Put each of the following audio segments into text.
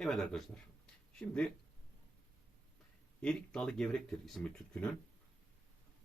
Evet arkadaşlar. Şimdi Erik Dalı Gevrektir isimli türkünün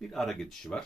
bir ara geçişi var.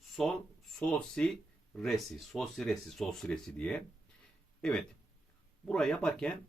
Sol, sol, si, re, si. Sol, si, re, si, sol, si, re, si diye. Evet. Burayı yaparken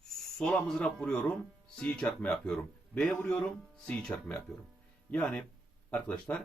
sola mızrap vuruyorum, si'yi çarpma yapıyorum. Re vuruyorum, si'yi çarpma yapıyorum. Yani arkadaşlar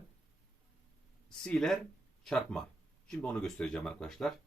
si'ler çarpma. Şimdi onu göstereceğim arkadaşlar.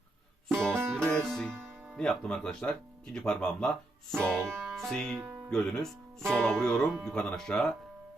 Sol, re, si. Ne yaptım arkadaşlar? İkinci parmağımla sol, si. Gördünüz. Sola vuruyorum yukarıdan aşağı.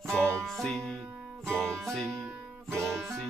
Sol, si, sol, si, sol, si.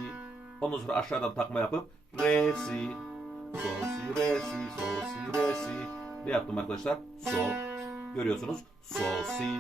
Ondan sonra aşağıdan takma yapıp re, si. Sol, si, re, si, sol, si, re, si. Ne yaptım arkadaşlar? Sol. Görüyorsunuz. Sol, si,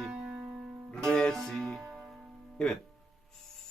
re, si. Evet.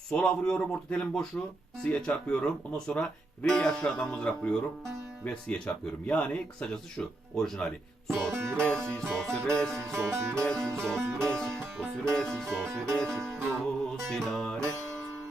Sola vuruyorum orta telin boşu. Si'ye çarpıyorum. Ondan sonra re'yi aşağıdan mızrap vuruyorum. Ve si'ye çarpıyorum. Yani kısacası şu. Orijinali. Sol, si, re, si, sol, si, re, si, sol, si, re, si, sol, si, re, si, sol, si, re, si, sol, si, re, si, do, si, la, re.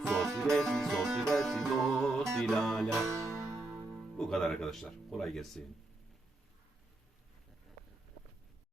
Sol, si, re, si, sol, si, re, si, do, si, la, la. Bu kadar arkadaşlar. Kolay gelsin.